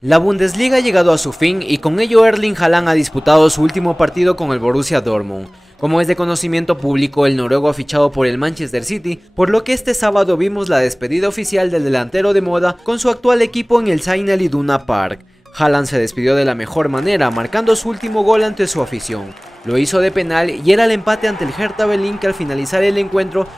La Bundesliga ha llegado a su fin y con ello Erling Haaland ha disputado su último partido con el Borussia Dortmund. Como es de conocimiento público, el noruego ha fichado por el Manchester City, por lo que este sábado vimos la despedida oficial del delantero de moda con su actual equipo en el Signal Iduna Park. Haaland se despidió de la mejor manera, marcando su último gol ante su afición. Lo hizo de penal y era el empate ante el Hertha Berlin que al finalizar el encuentro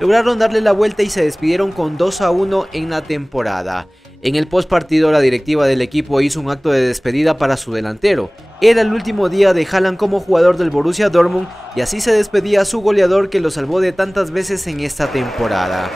lograron darle la vuelta y se despidieron con 2 a 1 en la temporada. En el postpartido la directiva del equipo hizo un acto de despedida para su delantero. Era el último día de Haaland como jugador del Borussia Dortmund y así se despedía a su goleador que lo salvó de tantas veces en esta temporada.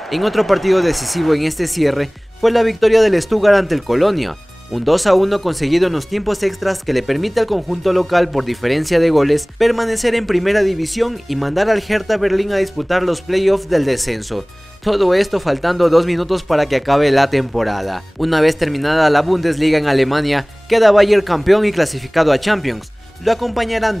En otro partido decisivo en este cierre fue la victoria del Stuttgart ante el Colonia, un 2 a 1 conseguido en los tiempos extras que le permite al conjunto local por diferencia de goles permanecer en primera división y mandar al Hertha Berlín a disputar los playoffs del descenso. Todo esto faltando dos minutos para que acabe la temporada. Una vez terminada la Bundesliga en Alemania, queda Bayern campeón y clasificado a Champions. Lo acompañarán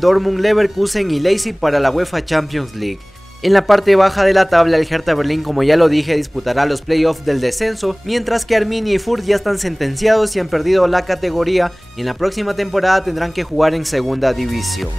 Dortmund, Leverkusen y Leipzig para la UEFA Champions League. En la parte baja de la tabla, el Hertha Berlín, como ya lo dije, disputará los playoffs del descenso, mientras que Arminia y Furt ya están sentenciados y han perdido la categoría y en la próxima temporada tendrán que jugar en segunda división.